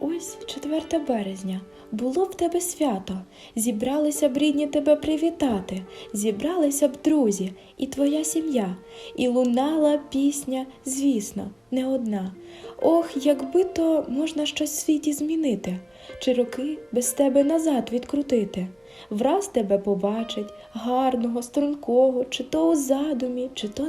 Ось 4 березня. Було в тебе свято, зібралися б рідні тебе привітати, зібралися б друзі і твоя сім'я, і лунала пісня, звісно, не одна. Ох, якби то можна щось в світі змінити, чи роки без тебе назад відкрутити. Враз тебе побачить, гарного, стрункого, чи то у задумі, чи то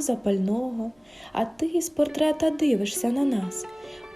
запального, а ти з портрета дивишся на нас.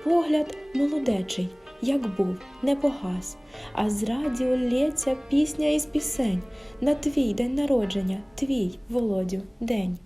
Погляд молодечий, як був, не погас, а з радіо лється пісня із пісень на твій день народження, твій Володю, день.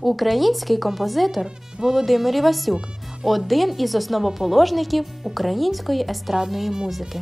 Український композитор Володимир Івасюк один із основоположників української естрадної музики.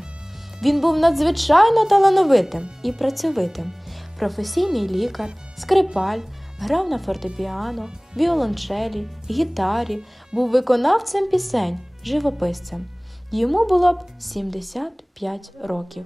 Він був надзвичайно талановитим і працьовитим, професійний лікар, скрипаль, грав на фортепіано, віолончелі, гітарі, був виконавцем пісень, живописцем. Йому було б 75 років.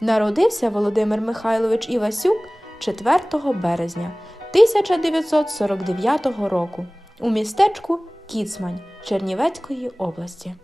Народився Володимир Михайлович Івасюк 4 березня 1949 року у містечку Кіцмань Чернівецької області.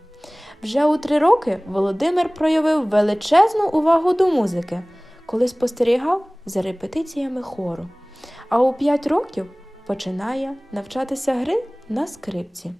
Вже у три роки Володимир проявив величезну увагу до музики, коли спостерігав за репетиціями хору. А у п'ять років починає навчатися гри на скрипці.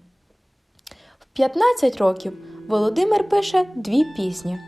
В 15 років Володимир пише дві пісні,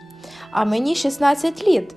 а мені 16 літ.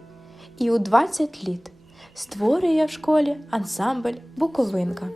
І у 20 літ створює в школі ансамбль Буковинка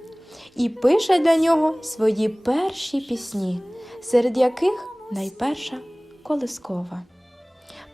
і пише для нього свої перші пісні, серед яких найперша колискова.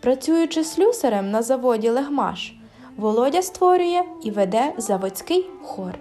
Працюючи слюсарем на заводі Легмаш, Володя створює і веде заводський хор.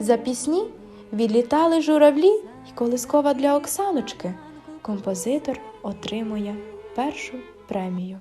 За пісні відлітали журавлі й колискова для Оксаночки. Композитор отримує першу премію.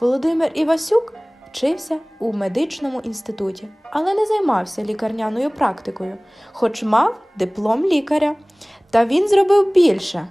Володимир Івасюк вчився у медичному інституті, але не займався лікарняною практикою, хоч мав диплом лікаря. Та він зробив більше.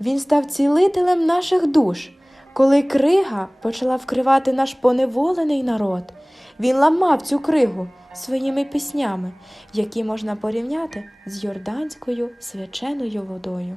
Він став цілителем наших душ. Коли крига почала вкривати наш поневолений народ, він ламав цю кригу своїми піснями, які можна порівняти з йорданською свяченою водою.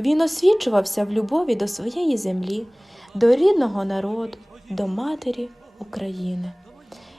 Він освічувався в любові до своєї землі, до рідного народу, до матері України.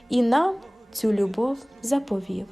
І нам цю любов заповів.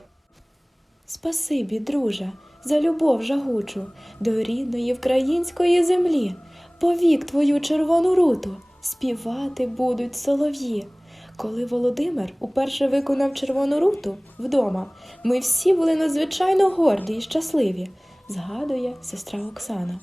Спасибі, друже, за любов жагучу до рідної української землі. Повік твою червону руту співати будуть солов'ї. Коли Володимир уперше виконав червону руту вдома, ми всі були надзвичайно горді і щасливі, згадує сестра Оксана.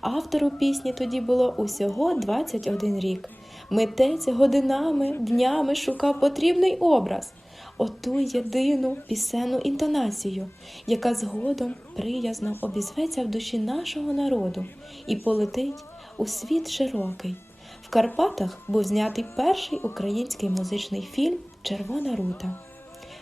Автору пісні тоді було усього 21 рік. Митець годинами, днями шукав потрібний образ, оту єдину пісенну інтонацію, яка згодом приязно обізветься в душі нашого народу і полетить у світ широкий. В Карпатах був знятий перший український музичний фільм Червона рута,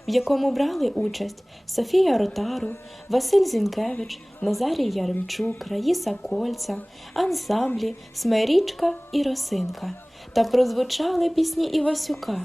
в якому брали участь Софія Ротару, Василь Зінкевич, Назарій Яремчук, Раїса Кольца, ансамблі Смерічка і Росинка та прозвучали пісні Івасюка,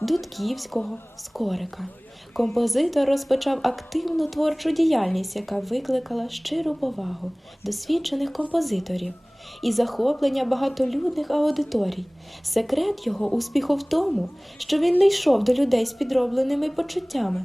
Дудківського, Скорика. Композитор розпочав активну творчу діяльність, яка викликала щиру повагу досвідчених композиторів і захоплення багатолюдних аудиторій. Секрет його успіху в тому, що він не йшов до людей з підробленими почуттями,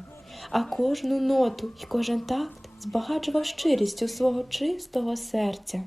а кожну ноту і кожен такт збагачував щирістю свого чистого серця.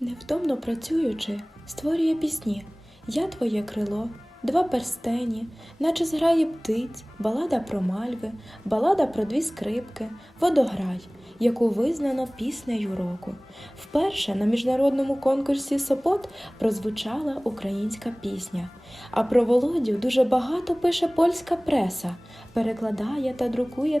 Невтомно працюючи, створює пісні Я твоє крило, Два перстені, наче зграє птиць, балада про мальви, балада про дві скрипки, водограй, яку визнано піснею року. Вперше на міжнародному конкурсі Сопот прозвучала українська пісня. А про Володю дуже багато пише польська преса, перекладає та друкує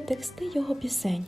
тексти його пісень.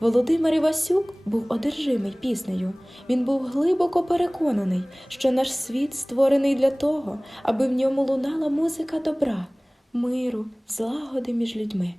Володимир Івасюк був одержимий піснею. Він був глибоко переконаний, що наш світ створений для того, аби в ньому лунала музика добра, миру, злагоди між людьми.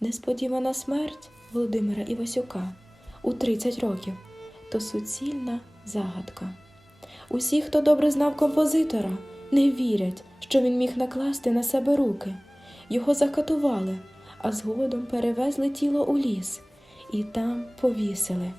Несподівана смерть Володимира Івасюка у 30 років то суцільна загадка. Усі, хто добре знав композитора, не вірять, що він міг накласти на себе руки. Його закатували, а згодом перевезли тіло у ліс і там повісили.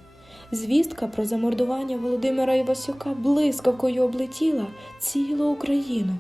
Звістка про замордування Володимира Івасюка блискавкою облетіла цілу Україну.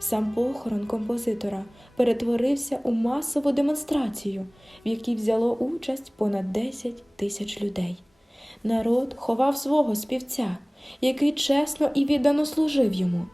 Сам похорон композитора перетворився у масову демонстрацію, в якій взяло участь понад 10 тисяч людей. Народ ховав свого співця, який чесно і віддано служив йому.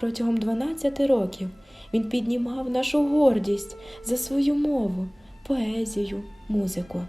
Протягом 12 років він піднімав нашу гордість за свою мову, поезію, музику.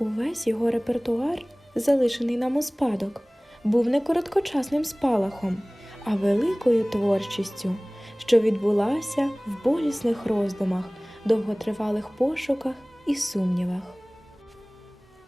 Увесь його репертуар, залишений нам у спадок, був не короткочасним спалахом, а великою творчістю, що відбулася в болісних роздумах, довготривалих пошуках і сумнівах.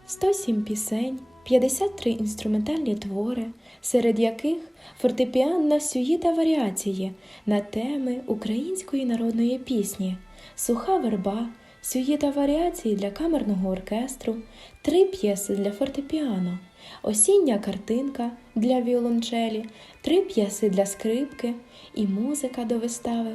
107 пісень, 53 інструментальні твори, серед яких фортепіанна сюїта варіації на теми української народної пісні, суха верба, сюїта варіації для камерного оркестру, три п'єси для фортепіано, осіння картинка для віолончелі, три п'єси для скрипки і музика до вистави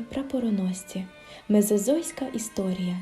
прапороносці, мезозойська історія.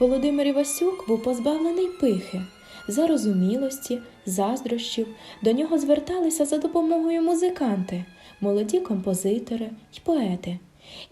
Володимир Івасюк був позбавлений пихи, зарозумілості, заздрощів. До нього зверталися за допомогою музиканти, молоді композитори й поети.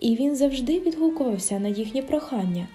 І він завжди відгукувався на їхні прохання.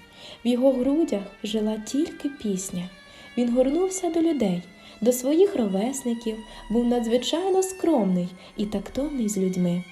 В його грудях жила тільки пісня. Він горнувся до людей, до своїх ровесників, був надзвичайно скромний і тактовний з людьми.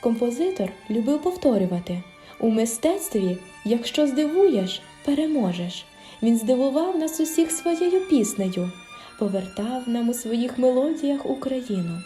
Композитор любив повторювати у мистецтві, якщо здивуєш, переможеш. Він здивував нас усіх своєю піснею, повертав нам у своїх мелодіях Україну,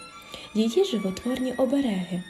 її животворні обереги.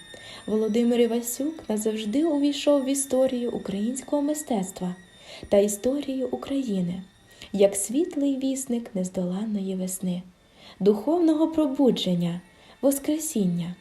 Володимир Івасюк назавжди увійшов в історію українського мистецтва та історію України як світлий вісник нездоланної весни, духовного пробудження, воскресіння.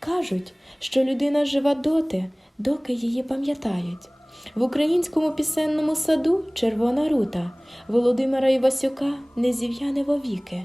Кажуть, що людина жива доти, доки її пам'ятають. В українському пісенному саду Червона рута Володимира Івасюка не зів'яне вовіки.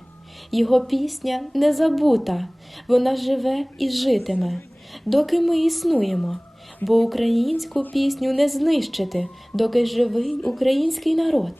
Його пісня не забута, вона живе і житиме, доки ми існуємо, бо українську пісню не знищити, доки живий український народ.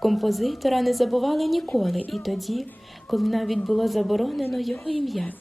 Композитора не забували ніколи і тоді, коли навіть було заборонено його ім'я.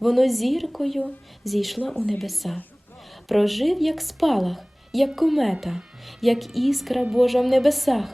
Воно зіркою зійшло у небеса. Прожив, як спалах, як комета, як іскра Божа в небесах,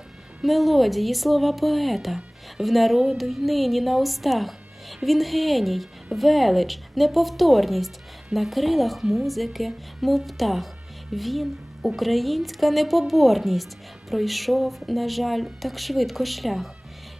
мелодії, слова поета, в народу й нині на устах. Він геній, велич, неповторність, на крилах музики, мов птах. Він українська непоборність, пройшов, на жаль, так швидко шлях.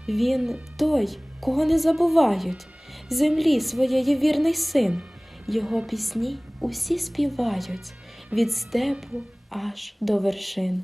Він той, кого не забувають, землі своєї вірний син. Його пісні усі співають від степу аж до вершин.